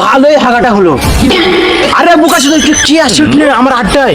ভালোই হাগাটা হলো। আরে বোকা শুধু একটু কি আসছে আমার আড্ডায়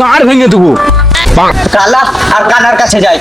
কার ভেঙে দেবো। কালা আর কানার কাছে যাই।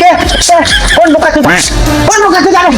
কে? কে? কোন বোকা তুই? কোন বোকা তুই? জানো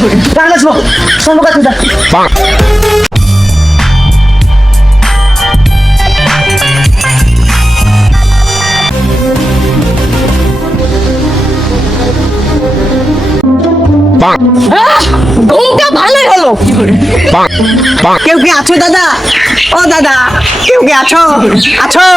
কোন বোকা তুই? ঘুমটা ভালোই হলো কেউ কি আছো দাদা ও দাদা কেউ কি আছো আছো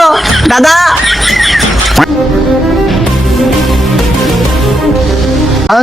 দাদা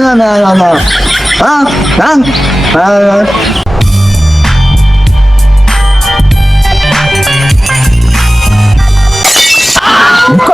না না না না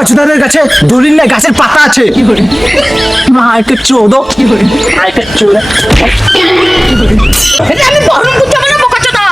কচুদারের কাছে দলিল না গাছের পাতা আছে। মা একটা চোদ। একটা চোদ। আমি বহন করতে পারব না বোকাচোদা।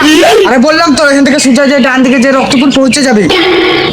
আরে বললাম তো এখান থেকে সোজা যে ডান দিকে যে রক্তপুর পৌঁছে যাবে।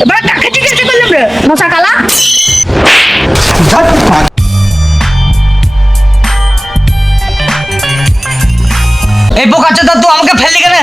এবার টাকা জিজ্ঞাসা করলাম রে মশা কালা? এই বোকাচোদা তুই আমাকে ফেললি কেন?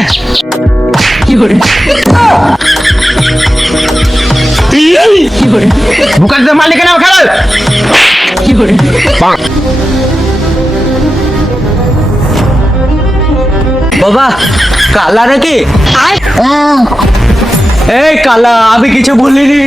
বোকাচোদা মারলি কেন আমার খেলার বাবা কালা নাকি? এই কালা আমি কিছু বলিনি।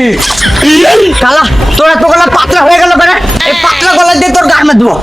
কালা তোর এত গলা পাতলা হয়ে গেল কেন? এই পাতলা গলা দিয়ে তোর গান দেবো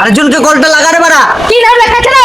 আরে জুনকে কলটা লাগা রে বাড়া। কি নাম লেখা ছিল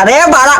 আরে বাড়া।